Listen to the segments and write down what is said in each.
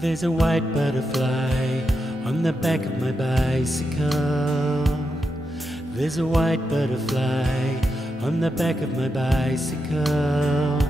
There's a white butterfly on the back of my bicycle. There's a white butterfly on the back of my bicycle.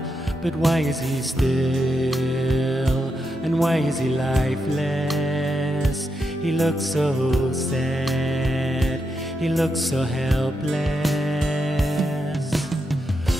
But why is he still? And why is he lifeless? He looks so sad. He looks so helpless.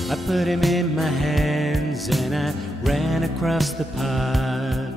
I put him in my hands and I ran across the park.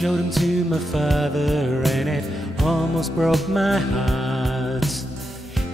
Showed him to my father and it almost broke my heart.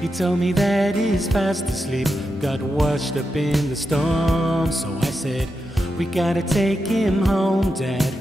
He told me that he's fast asleep, got washed up in the storm. So I said, We gotta take him home, Dad.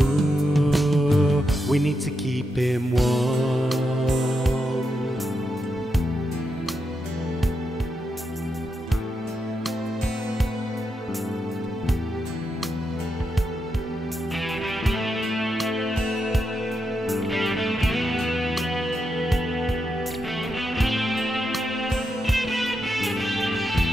Ooh, we need to keep him warm.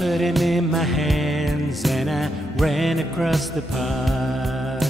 Put him in my hands and I ran across the park.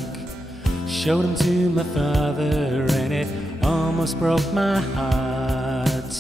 Showed him to my father and it almost broke my heart.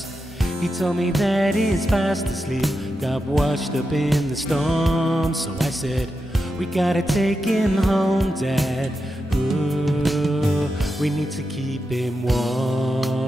He told me that he's fast asleep, got washed up in the storm. So I said, We gotta take him home, Dad. Ooh, we need to keep him warm.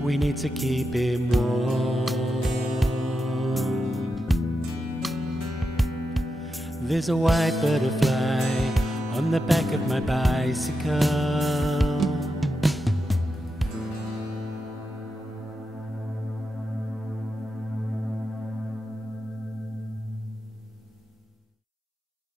We need to keep him warm. There's a white butterfly on the back of my bicycle.